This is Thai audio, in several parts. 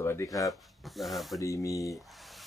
สวัสดีครับนะครับพอดีมี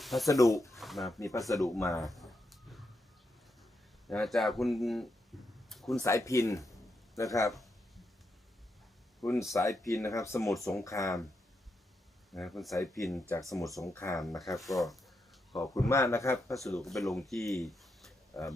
พัสดุนะครับมีพัสดุมานะจากคุณคุณสายพินนะครับ คุณสายพินนะครับ สมุทรสงครามนะคุณสายพินจากสมุทรสงครามนะครับ ก็ขอบคุณมากนะครับ พัสดุก็ไปลงที่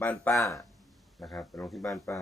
บ้านป้านะครับไปลงที่บ้านป้า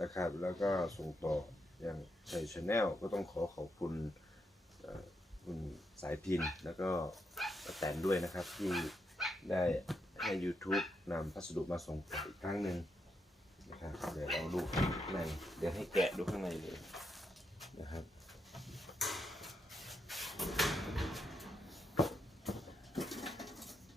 นะครับ แล้วก็ส่งต่ออย่างชัยชาแนลก็ต้องขอขอบคุณ สายพินแล้วก็ป้าแตนด้วยนะครับ ที่ได้ให้ YouTube นำพัสดุมาส่งอีกครั้งหนึ่งนะครับเดี๋ยวเราดูข้างในเดี๋ยวให้แกะดูข้างในเลย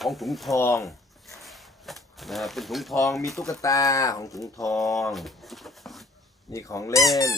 ของถุงทองนะครับเป็นถุงทองมีตุ๊กตาของถุงทองมีของเล่น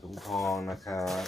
ถุงทองนะครับ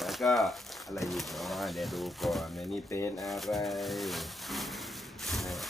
แล้วก็อะไรอีกเนาะเดี๋ยวดูก่อนในนี้เป็นอะไร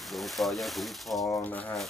ถุงทองยังถุงทองนะครับ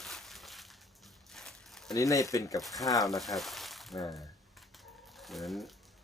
อันนี้ในเป็นกับข้าวนะครับอ่าเหมือน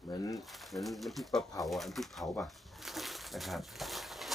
เหมือนเหมือนน้ำพริกปลาเผาอะน้ำพริกเผาป่ะนะครับ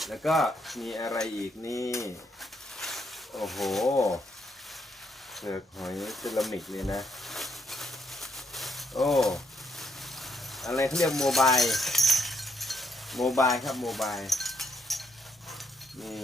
แล้วก็มีอะไรอีกนี่ โอ้โหเปลือกหอยเซรามิกเลยนะ โอ้อะไรเขาเรียกโมบายโมบายครับโมบายนี่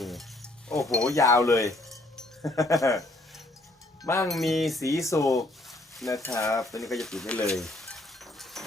โอ้โห ยาวเลย บ้างมีสีสูบนะครับตัวนี้ก็จะปิดได้เลย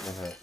นะครับ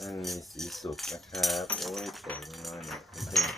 บ้างมีสีสุกนะครับ โอ้ยแต่งน้อยเนี่ยเพื่อน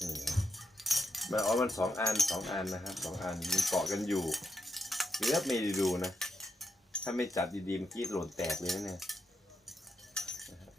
ๆนี่นมันเอามันสองอันสองอันนะครับสองอันมีเกาะกันอยู่เลือบไม่ได้ดูนะ ถ้าไม่จัดดีๆเมื่อกี้หล่นแตกเลยนะเนี่ย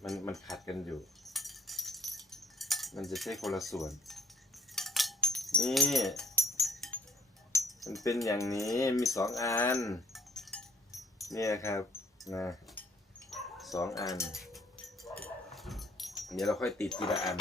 มันมันขัดกันอยู่ มันจะใช่คนละส่วน นี่ มันเป็นอย่างนี้มีสองอัน เนี่ยครับนะ สองอัน เดี๋ยวเราค่อยติดทีละอัน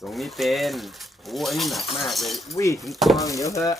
ตรงนี้เป็นโอ้อันนี้หนักมากเลยวิ่งถุงทองเดี๋ยวเถอะ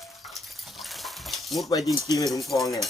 มุดไปจริงๆเลยถุงทองเนี่ย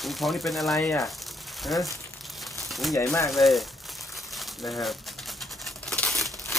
ถุงทองนี่เป็นอะไรอะฮะถุงใหญ่มากเลยนะครับ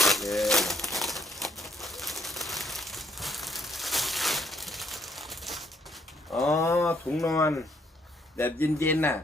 โอเอ๋อ ถุงนอน แบบเย็นๆน่ะ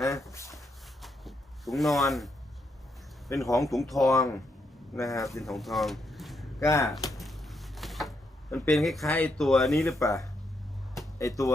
นะ ถุงนอน เป็นของถุงทองนะครับ เป็นของทอง ก็ มันเป็นคล้ายๆตัวนี้หรือเปล่า ไอตัว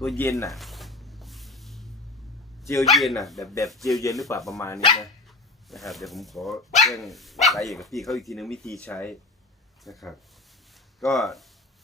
ตัวเย็นน่ะ เจลเย็นน่ะ แบบแบบเจลเย็นหรือเปล่าประมาณนี้นะ นะครับ เดี๋ยวผมขอเรื่องรายละเอียดกับพี่เขาอีกทีหนึงวิธีใช้นะครับ ก็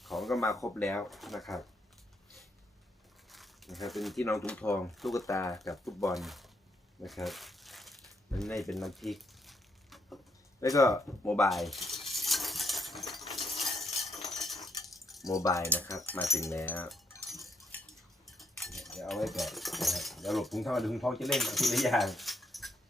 ของก็มาครบแล้วนะครับนะครับเป็นที่น้องถุงทองตุ๊กตากับฟุตบอลนะครับนั่นในเป็นน้ำพริก แล้วก็โมบายโมบายนะครับมาถึงแล้วเดี๋ยวเอาไว้ก่อนนะครับเดี๋ยวหลบถุงทองเดี๋ยวถุงทองจะเล่นทีละอย่าง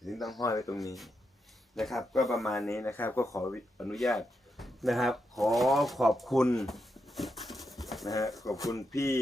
ถึงต้องห้อยไว้ตรงนี้นะครับ ก็ประมาณนี้นะครับ ก็ขออนุญาตนะครับ ขอขอบคุณ นะฮะขอบคุณพี่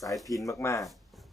สายพินมาก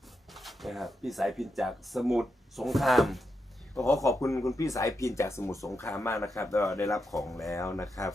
ๆนะครับพี่สายพินจากสมุทรสงครามก็ขอขอบคุณคุณพี่สายพินจากสมุทรสงครามมากนะครับแล้วได้รับของแล้วนะครับ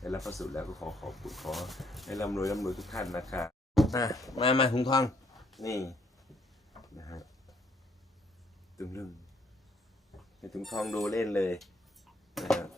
ได้รับพัสดุแล้วก็ขอขอบคุณขอให้ร่ำรวยร่ำรวยทุกท่านนะครับอะมามาถุงทองนี่นะฮะตึงลึงให้ถุงทองดูเล่นเลยนะครับ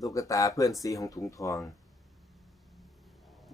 ลูกตาเพื่อนซีของถุงทอง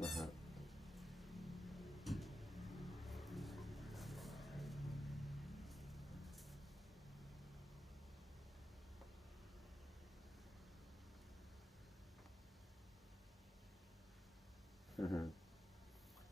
นะฮะ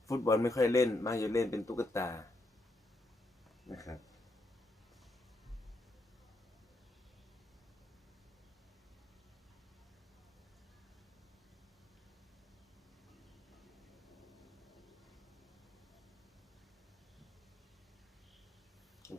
ฟุตบอลไม่ค่อยเล่น มากจะเล่นเป็นตุ๊กตานะครับ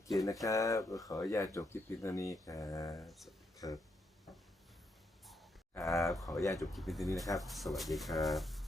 เคนะครับขออนุญาตจบคลิปเพียงเท่านี้ครับสวัสดีครับ ครับ ขออนุญาตจบคลิปเพียงเท่านี้นะครับ สวัสดีครับ